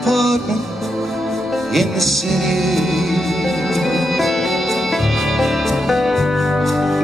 apartment in the city.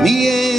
Me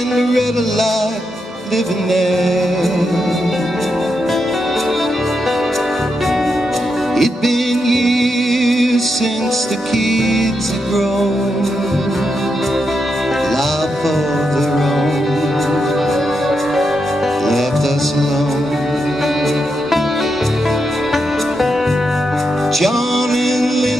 and Loretta like living there.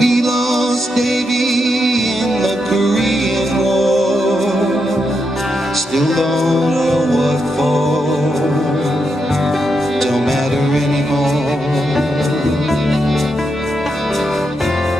We lost Davy in the Korean War. Still don't know what for. Don't matter anymore.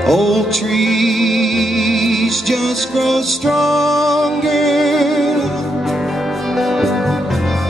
Old trees just grow stronger.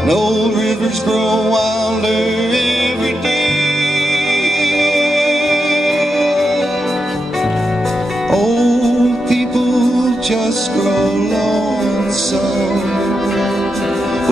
And old rivers grow wilder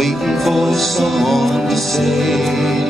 waiting for someone to say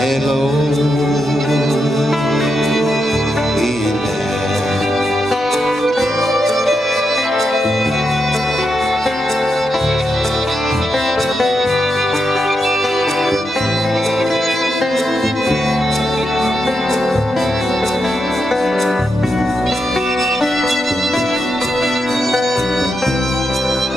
hello.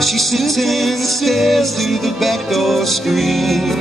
She sits and stares through the back door screen.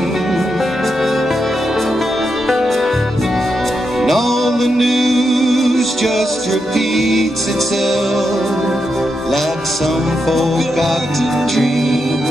And all the news just repeats itself like some forgotten dream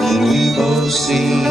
that we both seen.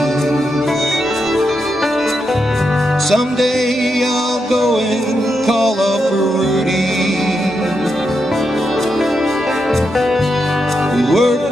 Someday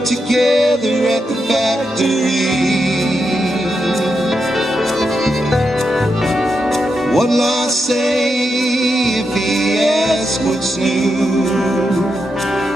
together at the factory. What'll I say if he asks what's new?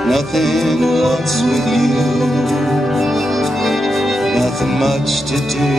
Nothing, what's with you? Nothing much to do.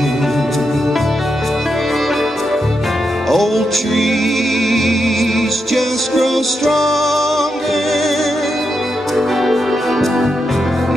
Old trees just grow stronger,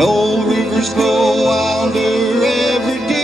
old rivers grow wilder every day.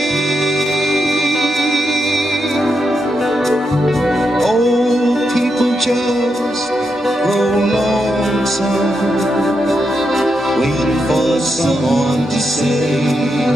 Old people just grow lonesome, waiting for someone to say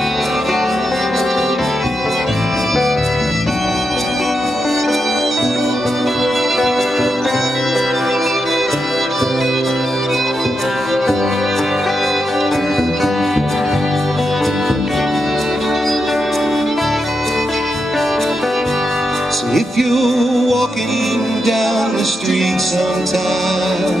if you're walking down the street sometime,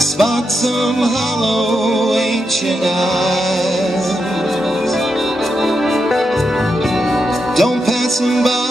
spot some hollow ancient eyes, don't pass them by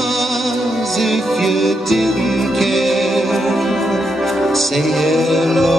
if you didn't care. Say hello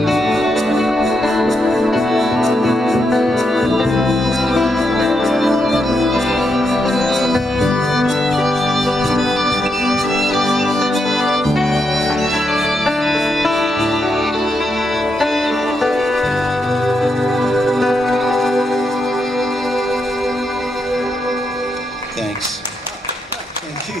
Thank you.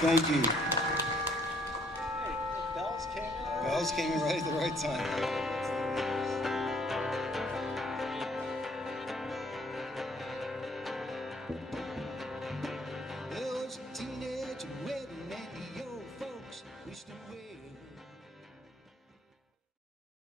Thank you. Bells came in. Bells came in right at the right time.